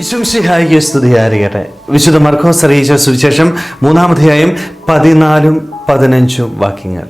വിശുംഷിഹായിക്ക് സ്തുതിയായിരിക്കട്ടെ. വിശുദ്ധ മർക്കോസ് അറിയിച്ച സുവിശേഷം മൂന്നാമധ്യായം പതിനാലും പതിനഞ്ചും വാക്യങ്ങൾ.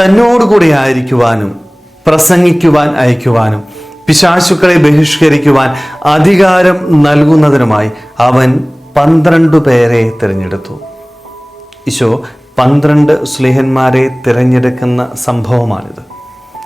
തന്നോടുകൂടി ആയിരിക്കുവാനും പ്രസംഗിക്കുവാൻ അയക്കുവാനും പിശാശുക്കളെ ബഹിഷ്കരിക്കുവാൻ അധികാരം നൽകുന്നതിനുമായി അവൻ പന്ത്രണ്ട് പേരെ തിരഞ്ഞെടുത്തു. ഈശോ പന്ത്രണ്ട് സ്ലേഹന്മാരെ തിരഞ്ഞെടുക്കുന്ന സംഭവമാണിത്.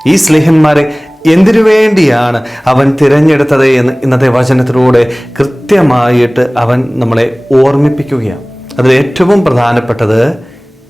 ഈ സ്ലേഹന്മാരെ എന്തിനു വേണ്ടിയാണ് അവൻ തിരഞ്ഞെടുത്തത് എന്ന് ഇന്നത്തെ വചനത്തിലൂടെ കൃത്യമായിട്ട് അവൻ നമ്മളെ ഓർമ്മിപ്പിക്കുകയാണ്. അതിൽ ഏറ്റവും പ്രധാനപ്പെട്ടത്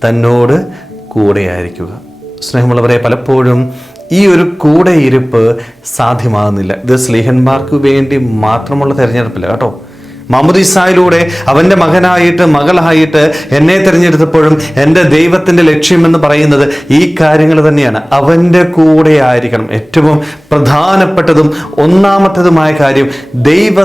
തന്നോട് കൂടെയായിരിക്കുക. സ്നേഹമുള്ളവരെ പലപ്പോഴും ഈ ഒരു കൂടെയിരുപ്പ് സാധ്യമാകുന്നില്ല. ഇത് സ്ലേഹന്മാർക്ക് വേണ്ടി മാത്രമുള്ള തിരഞ്ഞെടുപ്പില്ല കേട്ടോ. മാമുദിസായിലൂടെ അവന്റെ മകനായിട്ട് മകളായിട്ട് എന്നെ തിരഞ്ഞെടുത്തപ്പോഴും എന്റെ ദൈവത്തിന്റെ ലക്ഷ്യമെന്ന് പറയുന്നത് ഈ കാര്യങ്ങൾ തന്നെയാണ്. അവന്റെ കൂടെ ആയിരിക്കണം. ഏറ്റവും പ്രധാനപ്പെട്ടതും ഒന്നാമത്തതുമായ കാര്യം ദൈവ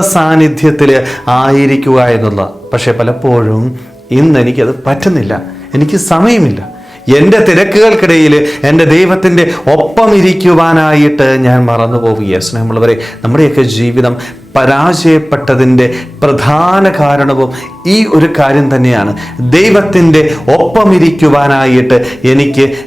സാന്നിധ്യത്തിൽ ആയിരിക്കുക എന്നുള്ളത് പക്ഷെ പലപ്പോഴും ഇന്ന് എനിക്കത് പറ്റുന്നില്ല. എനിക്ക് സമയമില്ല. എന്റെ തിരക്കുകൾക്കിടയിൽ എന്റെ ദൈവത്തിന്റെ ഒപ്പം ഇരിക്കുവാനായിട്ട് ഞാൻ മറന്നു പോവുകയാണ് സ്നേഹമുള്ളവരെ നമ്മുടെയൊക്കെ ജീവിതം പരാജയപ്പെട്ടതിന്റെ പ്രധാന കാരണവും ഈ ഒരു കാര്യം തന്നെയാണ്. ദൈവത്തിന്റെ ഒപ്പം ഇരിക്കുവാനായിട്ട് എനിക്ക്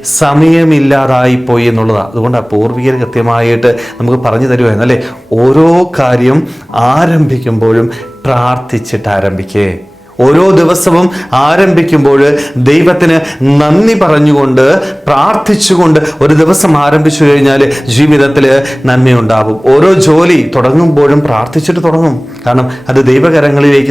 സമയമില്ലാതായി പോയി എന്നുള്ളതാണ്. അതുകൊണ്ട് ആ പൂർവികർ കൃത്യമായിട്ട് നമുക്ക് പറഞ്ഞു തരുമായിരുന്നു അല്ലേ? ഓരോ കാര്യം ആരംഭിക്കുമ്പോഴും പ്രാർത്ഥിച്ചിട്ട് ആരംഭിക്കേ ഓരോ ദിവസവും ആരംഭിക്കുമ്പോൾ ദൈവത്തിന് നന്ദി പറഞ്ഞുകൊണ്ട് പ്രാർത്ഥിച്ചുകൊണ്ട് ഒരു ദിവസം ആരംഭിച്ചു കഴിഞ്ഞാൽ ജീവിതത്തിൽ നന്മയുണ്ടാവും ഓരോ ജോലി തുടങ്ങുമ്പോഴും പ്രാർത്ഥിച്ചിട്ട് തുടങ്ങും. കാരണം അത് ദൈവകരങ്ങളിലേക്ക്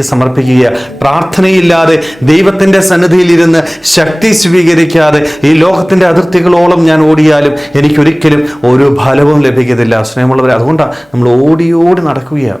സമർപ്പിക്കുക. പ്രാർത്ഥനയില്ലാതെ ദൈവത്തിന്റെ സന്നിധിയിൽ ഇരുന്ന് ശക്തി സ്വീകരിക്കാതെ ഈ ലോകത്തിന്റെ അതിർത്തികളോളം ഞാൻ ഓടിയാലും എനിക്കൊരിക്കലും ഒരു ഫലവും ലഭിക്കത്തില്ല. സ്നേഹമുള്ളവരെ അതുകൊണ്ടാണ് നമ്മൾ ഓടി ഓടി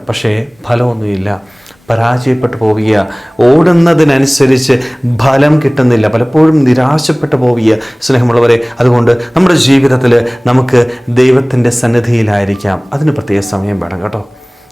പക്ഷേ ഫലമൊന്നുമില്ല. പരാജയപ്പെട്ടു പോവുക ഓടുന്നതിനനുസരിച്ച് ഫലം കിട്ടുന്നില്ല. പലപ്പോഴും നിരാശപ്പെട്ടു പോവുക സ്നേഹമുള്ളവരെ. അതുകൊണ്ട് നമ്മുടെ ജീവിതത്തിൽ നമുക്ക് ദൈവത്തിന്റെ സന്നിധിയിലായിരിക്കാം. അതിന് പ്രത്യേക സമയം വേണം കേട്ടോ.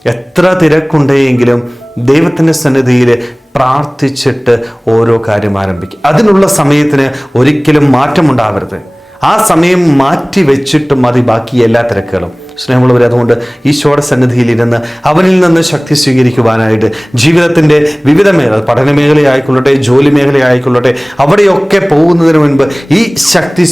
എത്ര തിരക്കുണ്ടെങ്കിലും ദൈവത്തിന്റെ സന്നിധിയിൽ പ്രാർത്ഥിച്ചിട്ട് ഓരോ കാര്യം ആരംഭിക്കും. അതിനുള്ള സമയത്തിന് ഒരിക്കലും മാറ്റമുണ്ടാവരുത്. ആ സമയം മാറ്റി വെച്ചിട്ട് മതി ബാക്കി എല്ലാ തിരക്കുകളും. സ്നേഹമുള്ളവർ അതുകൊണ്ട് ഈശോയുടെ സന്നിധിയിൽ ഇരുന്ന് അവനിൽ നിന്ന് ശക്തി സ്വീകരിക്കുവാനായിട്ട് ജീവിതത്തിന്റെ വിവിധ മേഖല പഠന മേഖലയായിക്കൊള്ളട്ടെ ജോലി മേഖലയായിക്കൊള്ളട്ടെ അവിടെയൊക്കെ പോകുന്നതിന് മുൻപ് ഈ ശക്തി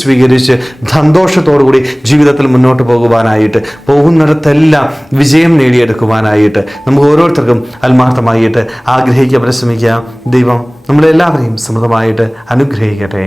സ്വീകരിച്ച് സന്തോഷത്തോടുകൂടി ജീവിതത്തിൽ മുന്നോട്ട് പോകുവാനായിട്ട് പോകുന്നിടത്തെല്ലാം വിജയം നേടിയെടുക്കുവാനായിട്ട് നമുക്ക് ഓരോരുത്തർക്കും ആത്മാർത്ഥമായിട്ട് ആഗ്രഹിക്കാൻ പരിശ്രമിക്കാം. ദൈവം നമ്മളെല്ലാവരെയും സമൃദ്ധമായിട്ട് അനുഗ്രഹിക്കട്ടെ.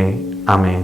ആമേൻ.